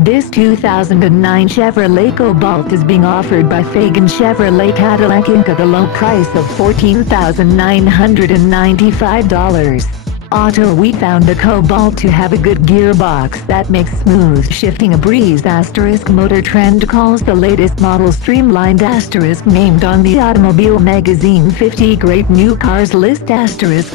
This 2009 Chevrolet Cobalt is being offered by Fagan Chevrolet Cadillac Inc. at a low price of $14,995. Auto We found the Cobalt to have a good gearbox that makes smooth shifting a breeze. Asterisk Motor Trend calls the latest model streamlined. Asterisk named on the Automobile Magazine. 50 Great New Cars list. Asterisk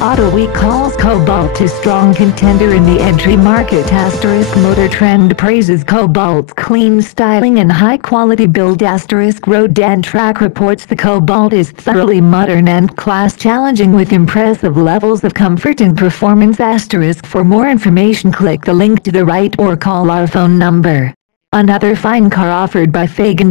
Auto Week calls Cobalt a strong contender in the entry market. Asterisk Motor Trend praises Cobalt's clean styling and high quality build. Asterisk Road and Track reports the Cobalt is thoroughly modern and class challenging with impressive levels of comfort and performance performance asterisk for more information click the link to the right or call our phone number. Another fine car offered by Fagan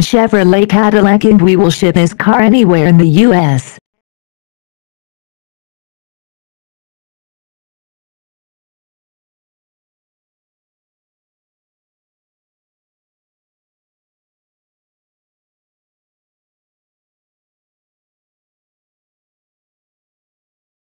Chevrolet Cadillac and we will ship this car anywhere in the U.S.